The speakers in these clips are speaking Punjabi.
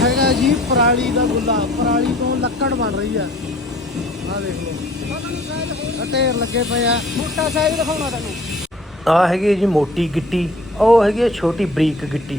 ਹੈਗਾ ਜੀ ਪਰਾਲੀ ਦਾ ਗੁੱਲਾ। ਪਰਾਲੀ ਤੋਂ ਲੱਕੜ ਬਣ ਰਹੀ ਆ। ਆ ਦੇਖ ਲਓ। ਆ ਢੇਰ ਲੱਗੇ ਪਏ ਆ। ਮੋਟਾ ਸਾਈਜ਼ ਦਿਖਾਉਣਾ ਤੈਨੂੰ ਆ ਹੈਗੀ ਹੈ ਜੀ ਮੋਟੀ ਗਿੱਟੀ। ਉਹ ਹੈਗੀ ਹੈ ਛੋਟੀ ਬਰੀਕ ਗਿੱਟੀ।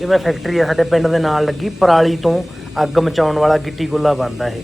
ਇਹ ਮੈਂ ਫੈਕਟਰੀ ਆ ਸਾਡੇ ਪਿੰਡ ਦੇ ਨਾਲ ਲੱਗੀ। ਪਰਾਲੀ ਤੋਂ ਅੱਗ ਮਚਾਉਣ ਵਾਲਾ ਗਿੱਟੀ ਗੁੱਲਾ ਬਣਦਾ ਇਹ।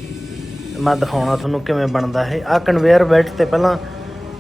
ਮੈਂ ਦਿਖਾਉਣਾ ਤੁਹਾਨੂੰ ਕਿਵੇਂ ਬਣਦਾ ਇਹ। ਆ ਕਨਵੇਅਰ ਬੈਲਟ ਤੇ ਪਹਿਲਾਂ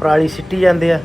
ਪਰਾਲੀ ਸਿੱਟੀ ਜਾਂਦੇ ਆ।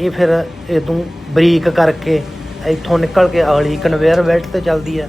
ਇਹ ਫਿਰ ਇਦੋਂ ਬਰੀਕ ਕਰਕੇ ਇੱਥੋਂ ਨਿਕਲ ਕੇ ਅਗਲੀ ਕਨਵੇਅਰ ਬੈਲਟ ਤੇ ਚੱਲਦੀ ਆ।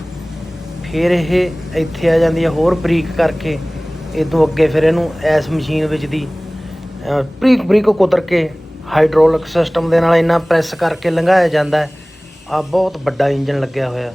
ਫਿਰ ਇਹ ਇੱਥੇ ਆ ਜਾਂਦੀ ਹੈ ਹੋਰ ਬਰੀਕ ਕਰਕੇ ਇਦੋਂ ਅੱਗੇ ਫਿਰ ਇਹਨੂੰ ਐਸ ਮਸ਼ੀਨ ਵਿੱਚ ਦੀ ਬਰੀਕ ਬਰੀਕ ਕੁਤਰ ਕੇ ਹਾਈਡ੍ਰੋਲਿਕ ਸਿਸਟਮ ਦੇ ਨਾਲ ਇੰਨਾ ਪ੍ਰੈਸ ਕਰਕੇ ਲੰਘਾਇਆ ਜਾਂਦਾ ਹੈ। ਆ ਬਹੁਤ ਵੱਡਾ ਇੰਜਨ ਲੱਗਿਆ ਹੋਇਆ।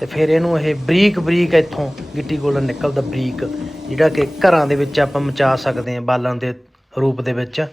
ਤੇ ਫਿਰ ਇਹਨੂੰ ਇਹ ਬਰੀਕ ਬਰੀਕ ਇੱਥੋਂ ਗਿੱਟੀ ਗੋਲਾ ਨਿਕਲਦਾ ਬਰੀਕ, ਜਿਹੜਾ ਕਿ ਘਰਾਂ ਦੇ ਵਿੱਚ ਆਪਾਂ ਮਚਾ ਸਕਦੇ ਹਾਂ ਬਾਲਣ ਦੇ ਰੂਪ ਦੇ ਵਿੱਚ।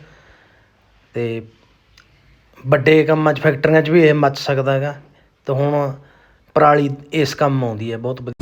ਤੇ ਵੱਡੇ ਕੰਮਾਂ 'ਚ, ਫੈਕਟਰੀਆਂ 'ਚ ਵੀ ਇਹ ਮੱਚ ਸਕਦਾ ਹੈਗਾ। ਤੇ ਹੁਣ ਪਰਾਲੀ ਇਸ ਕੰਮ ਆਉਂਦੀ ਹੈ, ਬਹੁਤ ਵਧੀਆ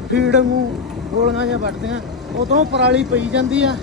ਫੀਡ ਫੀਡ ਨੂੰ ਗੋਲੀਆਂ ਜਿਹਾ ਵੱਟਦੀਆਂ ਉਧਰੋਂ ਪਰਾਲੀ ਪਈ ਜਾਂਦੀ ਆ।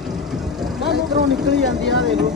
ਤਾਂ ਉਧਰੋਂ ਨਿਕਲ ਜਾਂਦੀ ਆ ਦੇਖ ਲਓ।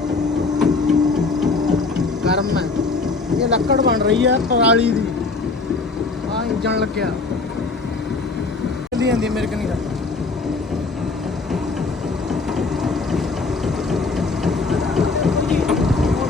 ਗਰਮ ਹੈ ਇਹ ਲੱਕੜ ਬਣ ਰਹੀ ਆ ਪਰਾਲੀ ਦੀ। ਆ ਇੰਜਣ ਲੱਗਿਆ। ਜਲਦੀ ਜਾਂਦੀ ਮੇਰੇ ਕਨੀ ਦਾ।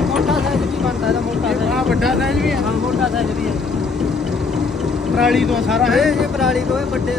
ਮੋਟਾ ਸਾਈਜ਼ ਵੀ ਬਣਦਾ ਇਹਦਾ ਮੋਟਾ ਆ ਵੱਡਾ ਸਾਈਜ਼ ਵੀ ਆ। ਹਾਂ ਮੋਟਾ ਸਾਈਜ਼ ਵੀ ਹੈ ਪਰਾਲੀ ਤੋਂ ਸਾਰਾ। ਹੈ ਇਹ ਪਰਾਲੀ ਤੋਂ ਇਹ ਵੱਡੇ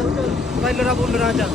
ਬਾਈਲਰਾਂ ਬੁੱਲਰਾਂ ਚ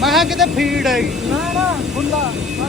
ਮੈਂ ਕਿਹਾ ਕਿਤੇ ਫੀਡ ਹੈਗੀ। ਨਾ ਨਾ ਬੁੱਲਾ ਬਾਕੀ